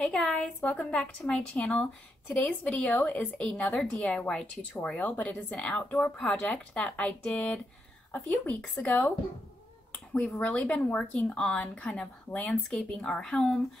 Hey guys, welcome back to my channel. Today's video is another DIY tutorial, but it is an outdoor project that I did a few weeks ago. We've really been working on kind of landscaping our home.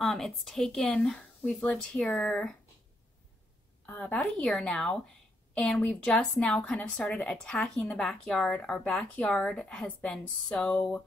Um, it's taken, we've lived here uh, about a year now, and we've just now kind of started attacking the backyard. Our backyard has been so,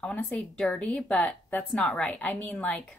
I want to say dirty, but that's not right. I mean like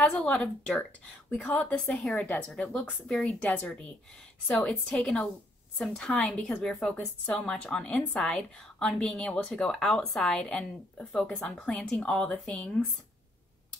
has a lot of dirt. We call it the Sahara Desert. It looks very deserty. So it's taken a some time because we were focused so much on inside on being able to go outside and focus on planting all the things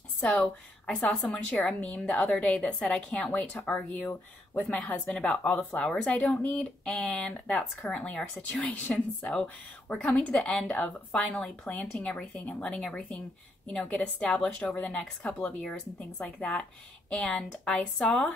so I saw someone share a meme the other day that said, I can't wait to argue with my husband about all the flowers I don't need. And that's currently our situation. So we're coming to the end of finally planting everything and letting everything, you know, get established over the next couple of years and things like that. And I saw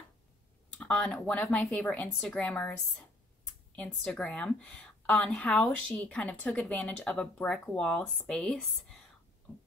on one of my favorite Instagrammers, Instagram, on how she kind of took advantage of a brick wall space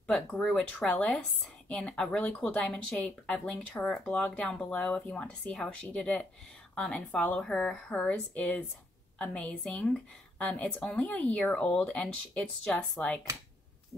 but grew a trellis in a really cool diamond shape. I've linked her blog down below if you want to see how she did it um, and follow her. Hers is amazing. Um, it's only a year old and it's just like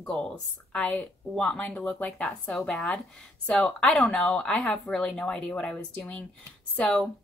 goals. I want mine to look like that so bad. So I don't know. I have really no idea what I was doing. So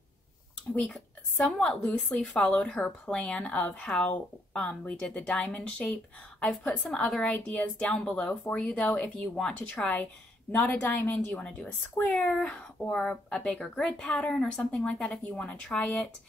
we somewhat loosely followed her plan of how um, we did the diamond shape. I've put some other ideas down below for you though if you want to try not a diamond, you want to do a square or a bigger grid pattern or something like that if you want to try it.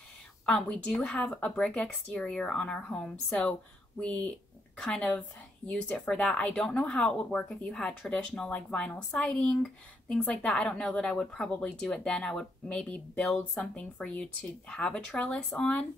Um, we do have a brick exterior on our home, so we kind of used it for that. I don't know how it would work if you had traditional like vinyl siding, things like that. I don't know that I would probably do it then. I would maybe build something for you to have a trellis on.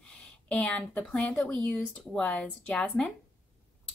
And the plant that we used was jasmine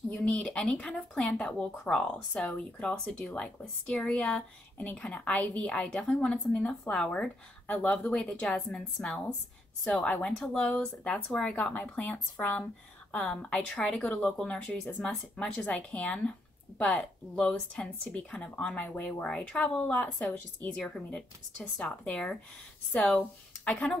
you need any kind of plant that will crawl. So you could also do like wisteria, any kind of ivy. I definitely wanted something that flowered. I love the way that jasmine smells. So I went to Lowe's. That's where I got my plants from. Um, I try to go to local nurseries as much, much as I can, but Lowe's tends to be kind of on my way where I travel a lot, so it's just easier for me to, to stop there. So I kind of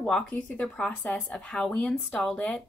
walk you through the process of how we installed it,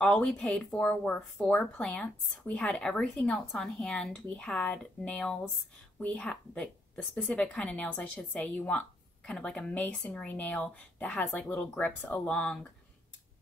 all we paid for were four plants. We had everything else on hand. We had nails. We had the, the specific kind of nails, I should say. You want kind of like a masonry nail that has like little grips along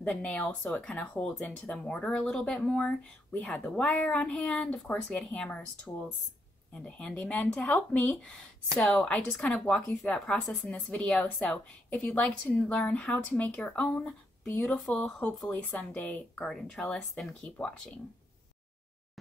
the nail so it kind of holds into the mortar a little bit more. We had the wire on hand. Of course, we had hammers, tools, and a handyman to help me. So I just kind of walk you through that process in this video. So if you'd like to learn how to make your own beautiful, hopefully someday, garden trellis, then keep watching.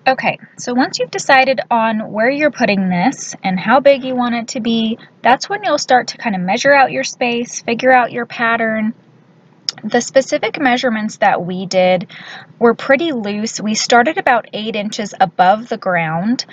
Okay, so once you've decided on where you're putting this and how big you want it to be, that's when you'll start to kind of measure out your space, figure out your pattern. The specific measurements that we did were pretty loose. We started about 8 inches above the ground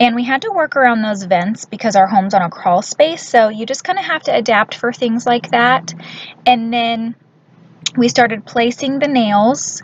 and we had to work around those vents because our home's on a crawl space so you just kind of have to adapt for things like that. And then we started placing the nails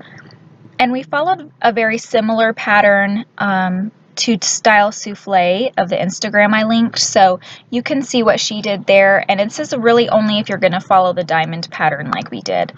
and we followed a very similar pattern um, to Style Souffle of the Instagram I linked. So you can see what she did there. And it says really only if you're going to follow the diamond pattern like we did.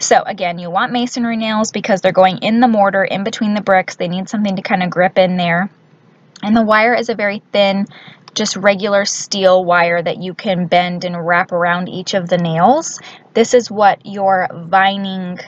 So again, you want masonry nails because they're going in the mortar, in between the bricks. They need something to kind of grip in there. And the wire is a very thin, just regular steel wire that you can bend and wrap around each of the nails. This is what your vining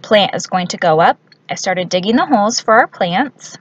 plant is going to go up. I started digging the holes for our plants,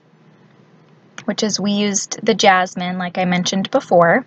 which is we used the jasmine like I mentioned before.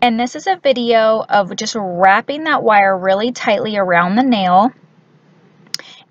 And this is a video of just wrapping that wire really tightly around the nail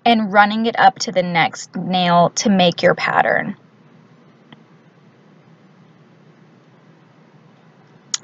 and running it up to the next nail to make your pattern.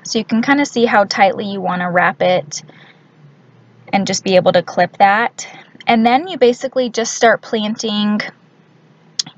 So you can kind of see how tightly you want to wrap it and just be able to clip that. And then you basically just start planting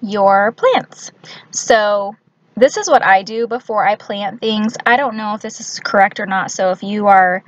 your plants. So this is what I do before I plant things. I don't know if this is correct or not. So if you are,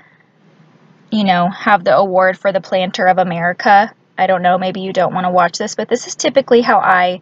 you know, have the award for the planter of America, I don't know, maybe you don't want to watch this, but this is typically how I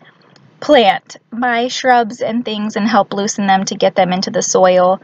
plant my shrubs and things and help loosen them to get them into the soil.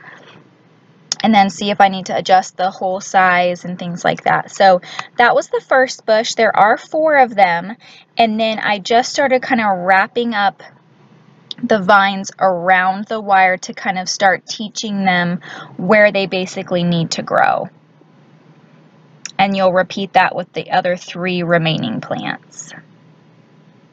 And then see if I need to adjust the hole size and things like that. So that was the first bush. There are four of them. And then I just started kind of wrapping up the vines around the wire to kind of start teaching them where they basically need to grow. And you'll repeat that with the other three remaining plants.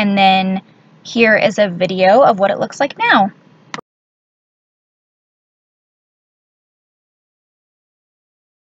And then here is a video of what it looks like now.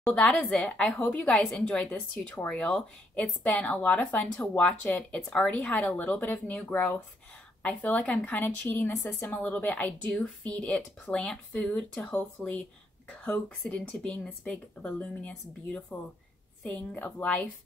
Well, that is it. I hope you guys enjoyed this tutorial. It's been a lot of fun to watch it. It's already had a little bit of new growth. I feel like I'm kind of cheating the system a little bit. I do feed it plant food to hopefully coax it into being this big, voluminous, beautiful thing of life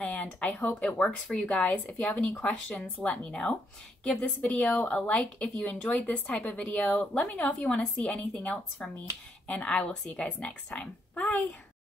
and I hope it works for you guys. If you have any questions, let me know. Give this video a like if you enjoyed this type of video. Let me know if you want to see anything else from me, and I will see you guys next time. Bye!